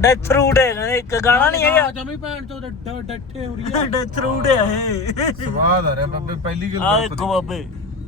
ਡੈਥ ਰੂਟ ਹੈ ਕਹਿੰਦੇ ਇੱਕ ਗਾਣਾ ਨਹੀਂ ਹੈਗਾ। ਜਮੀ ਭੈਣ ਤੋਂ ਡੱਠੇ ਹੋ। ਡੈਥ ਰੂਟ ਹੈ ਇਹ। ਸਵਾਦ ਆ ਰਿਹਾ ਬਾਬੇ ਪਹਿਲੀ ਗੱਲ ਆ ਬਰਫ਼ ਦੇਖੋ ਬਾਬੇ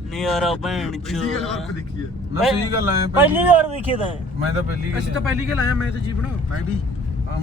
ਨਜ਼ਾਰਾ ਭੈਣ ਚ ਪਹਿਲੀ ਗੱਲ ਵਰਕ ਦੇਖੀ ਹੈ। ਨਾ ਸਹੀ ਗੱਲ ਐ ਪਹਿਲੀ ਵਾਰ ਦੇਖੇ ਤਾਂ ਮੈਂ ਤਾਂ ਪਹਿਲੀ ਅਸੀਂ ਤਾਂ ਪਹਿਲੀ ਗੱਲ ਆਇਆ ਮੈਂ ਤੇ ਜੀਵਨ ਮੈਂ ਵੀ।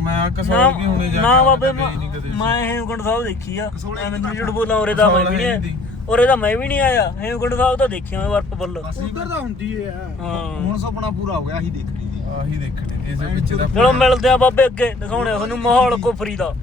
ਮੈਂ ਕਸੌਲ ਕੀ ਹੁਣੇ ਜਾ ਨਾ ਬਾਬੇ ਆਇਆ, ਗਈ ਨਹੀਂ ਕਦੇ ਮੈਂ ਹੇਮਕੁੰਡ ਸਾਹਿਬ ਦੇਖੀ ਆ। ਐਵੇਂ ਝੂਠ ਬੋਲਾਂ ਉਰੇ ਦਾ ਮੈਂ ਵੀ ਹੈ ਨਹੀਂ ਨੀ। ਉਰੇ ਦਾ ਮੈਂ ਵੀ ਨਹੀਂ ਆਇਆ। ਹੇਮਕੁੰਡ ਸਾਹਿਬ ਤਾਂ ਦੇਖਿਆ ਮੈਂ ਵਰਪ ਬੱਲ ਉਧਰ ਤਾਂ ਹੁੰਦੀ ਆ ਹਾਂ। ਹੁਣ ਸੁਪਨਾ ਪੂਰਾ ਹੋ ਗਿਆ ਅਸੀਂ ਦੇਖਣੀ ਆਹੀ ਦੇਖਣੀ ਸੀ, ਇਸੇ ਵਿੱਚ ਦਾ ਚਲੋ ਮਿਲਦੇ ਆ ਬਾਬੇ ਅੱਗੇ ਦਿਖਾਉਣੇ ਆ ਤੁਹਾਨੂੰ ਮਾਹੌਲ ਕੁਫਰੀ ਦਾ।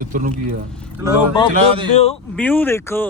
ਚਿੱਤਰ ਨੂੰ ਕੀ ਆ? ਲੋ ਚਲਾ ਬਾਬੇ ਦੇ। ਵਿਊ ਦੇਖੋ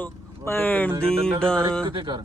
ਭੈਣ ਦੀ ਡਰ ਕਿਤੇ ਕਰ।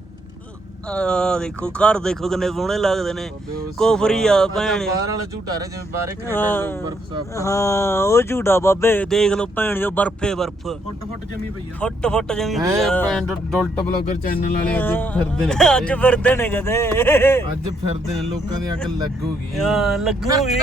ਆ ਦੇਖੋ ਘਰ ਦੇਖੋ ਕਿੰਨੇ ਸੋਹਣੇ ਲੱਗਦੇ ਨੇ। ਕੁਫਰੀ ਆ ਭੈਣ। ਬਾਹਰ ਵਾਲਾ ਝੂਟਾ ਰਿਹਾ ਜਿਵੇਂ ਬਾਹਰ ਕੈਨੇਡਾ ਬਰਫ ਸਾਫ਼ ਹਾਂ ਉਹ ਝੂਟਾ ਬਾਬੇ ਦੇਖ ਲਓ ਭੈਣ ਜੋ ਬਰਫੇ ਬਰਫ। ਫੁੱਟ ਫੁੱਟ ਜਮੀ ਪਈ ਆ। ਫੁੱਟ ਫੁੱਟ ਜਮੀ ਪਈ ਆ। ਡੋਲਟ ਬਲੌਗਰ ਚੈਨਲ ਵਾਲੇ ਅੱਜ ਫਿਰਦੇ ਨੇ ਅੱਜ ਫਿਰਦੇ ਨੇ ਕਦੇ। ਅੱਜ ਫਿਰਦੇ ਨੇ ਲੋਕਾਂ ਦੀ ਅੱਗ ਲੱਗੂਗੀ। ਹਾਂ ਲੱਗੂਗੀ।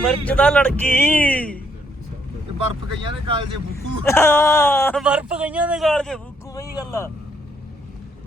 ਮਿਰਚ ਦਾ ਲੜਕੀ ਬਰਫ਼ ਗਈਆਂ ਨੇ ਕਾਲ ਜੇ ਬੁੱਕੂ ਹਾਂ, ਬਰਫ਼ ਗਈਆਂ ਗਾਲ 'ਚ ਫੁੱਕੂ ਬਈ ਗੱਲ ਆ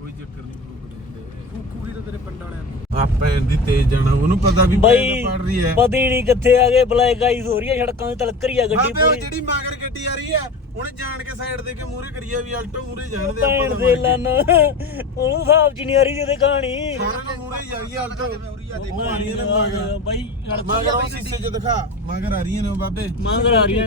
ਕੋਈ ਚੱਕਰ ਨਹੀਂ ਕੁੜੀ ਤਾਂ ਤੇਰੇ ਪਿੰਡ ਵਾਲਿਆਂ ਨੂੰ ਆਪਾਂ ਇਹਦੀ ਤੇਜ਼ ਜਾਣਾ ਉਹਨੂੰ ਪਤਾ ਵੀ ਬਈ ਪੜ ਰਹੀ ਹੈ। ਪਤਾ ਹੀ ਨਹੀਂ ਕਿੱਥੇ ਆ ਗਏ ਬਲੈਕ ਆਈਜ਼ ਹੋ ਰਹੀ ਸੜਕਾਂ ਤੇ ਤਲਕ ਰਹੀ ਆ ਗੱਡੀ ਬਾਬੇ ਉਹ ਪੂਰੀ। ਜਿਹੜੀ ਮਗਰ ਗੱਡੀ ਆ ਰਹੀ ਹੈ ਉਹਨੇ ਜਾਣ ਕੇ ਸਾਈਡ ਦੇ ਕੇ ਮੂਹਰੇ ਕਰੀਆ ਵੀ ਆਲਟੋ ਮੂਹਰੇ ਜਾਣ ਦੇ ਭੈਣ ਤਾਂ ਦੇ ਮਰ। ਲੰਨ ਉਹਨੂੰ ਹਿਸਾਬ ਚ ਨਹੀਂ ਆ ਰਹੀ ਜਿਹਦੇ ਕਹਾਣੀ। ਸਾਰਿਆਂ ਨੂੰ ਮੂਹਰੇ ਜਾ ਰਹੀ ਆਲਟੋ ਦੇਖੋ। ਉਹ ਆ ਰਹੀਆਂ ਨੇ ਮਗਰ ਬਾਈ ਮਗਰ ਉਹ ਸ਼ੀਸ਼ੇ 'ਚ ਦਿਖਾ। ਮਗਰ ਆ ਰਹੀਆਂ ਨੇ ਉਹ ਬਾਬੇ। ਮੰਗ ਆ ਰਹੀਆਂ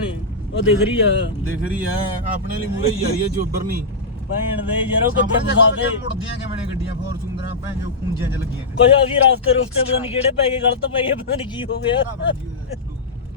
ਨੇ ਉਹ ਦਿਖ ਰਹੀ ਆ। ਦਿਖ ਰਹੀ ਹੈ ਆਪਣੇ ਲਈ ਮੂਹਰੇ ਹੀ ਜਾ ਰਹੀ ਹੈ ਜੋਬਰ ਨਹੀਂ ਭੈਣ ਦੇ ਯਾਰੋ ਕਿੱਥੇ ਫਸਾਦੇ ਕਿ ਮੁੜਦੀਆਂ ਕਿਵੇਂ ਨੇ ਗੱਡੀਆਂ ਫੋਰਚੂਨਰਾਂ ਭੈਣ ਜੋ ਖੂੰਜੀਆਂ ਚ ਲੱਗੀਆਂ ਕੁਝ ਅਸੀਂ ਰਸਤੇ ਰੁਸਤੇ ਪਤਾ ਨਹੀਂ ਕਿਹੜੇ ਪੈ ਗਏ ਗਲਤ ਪੈ ਗਏ ਪਤਾ ਨਹੀਂ ਕੀ ਹੋ ਗਿਆ।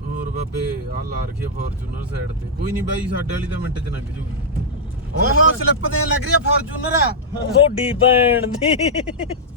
ਹੋਰ ਬਾਬੇ ਆ ਲਾ ਰੱਖੀ ਫੋਰਚੂਨਰ ਸਾਈਡ ਤੇ। ਕੋਈ ਨਹੀਂ ਬਾਈ ਸਾਡੇ ਵਾਲੀ ਤਾਂ ਮਿੰਟ 'ਚ ਲੰਘ ਜੂਗੀ। ਓਹੋ ਸਲਿੱਪ ਦੇਣ ਲੱਗ ਰਹੀ ਆ ਫੋਰਚੂਨਰ। ਆ ਤੁਹਾਡੀ ਭੈਣ ਦੀ।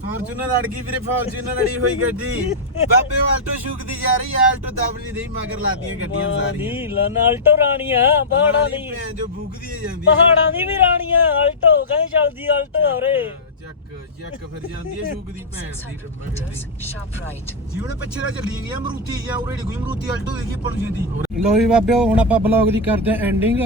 ਫੋਰਚੂਨਰ ਅੜ ਗਈ ਵੀਰੇ ਫੋਰਚੂਨਰ ਅੜੀ ਹੋਈ ਗੱਡੀ। ਬਾਬੇ ਉਹ ਆਲਟੋ ਸ਼ੂਕਦੀ ਜਾ ਰਹੀ ਆ ਆਲਟੋ ਦਬ ਨਹੀਂ ਰਹੀ ਮਗਰ ਲਾਦੀਆਂ ਗੱਡੀਆਂ ਸਾਰੀਆਂ। ਦੀ ਲਨ ਆਲਟੋ ਰਾਣੀਆਂ ਪਹਾੜਾਂ ਦੀ ਭੈਣ ਜੋ ਭੁੱਖਦੀ ਜਾਂਦੀ ਆ। ਪਹਾੜਾਂ ਦੀ ਵੀ ਰਾਣੀਆਂ ਆਲਟੋ ਕਹਿੰਦੇ ਚੱਲਦੀ ਆਲਟੋ ਹੋਰੇ ਚੱਕ। ਚੱਕ ਫਿਰ ਜਾਂਦੀ ਹੈ ਸ਼ੂਕਦੀ ਭੈਣ ਦੀ ਡੱਬਾ ਗੱਡੀ। ਜੀਵਨੇ ਪਿੱਛੇ ਦਾ ਚੱਲੀ ਗਈਆਂ ਮਰੂਤੀ ਜਾਂ ਉਰੇ ਕੋਈ ਮਰੂਤੀ ਆਲਟੋ ਦੇਖੀ ਪਣ ਜਾਂਦੀ ਲੋ ਵੀ ਬਾਬੇ ਹੁਣ ਆਪਾਂ ਬਲੌਗ ਦੀ ਕਰਦੇ ਆ ਐਂਡਿੰਗ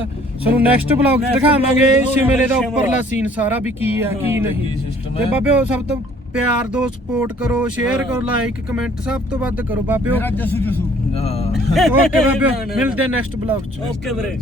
ਸਾਨੂੰ ਨੈਕਸਟ ਬਲੌਗ ਦਿਖਾਵਾਂਗੇ ਸ਼ਿਮਲੇ ਦਾ। ਉੱਪਰਲਾ ਸੀਨ ਸਾਰਾ ਵੀ ਕੀ ਆ ਕੀ ਨਹੀਂ। ਤੇ ਹੈ। ਬਾਬੇ ਉਹ ਸਭ ਤੋਂ ਪਿਆਰ ਦੋ ਸਪੋਰਟ ਕਰੋ ਸ਼ੇਅਰ ਕਰੋ ਲਾਈਕ ਕਮੈਂਟ ਸਭ ਤੋਂ ਵੱਧ ਕਰੋ। ਬਾਬੇ ਮੇਰਾ ਜਸੂ ਜਸੂ। ਹਾਂ ਓਕੇ ਬਾਬੇ ਮਿਲਦੇ ਨੈਕਸਟ ਬਲੌਗ ਚ। ਓਕੇ ਵੀਰੇ।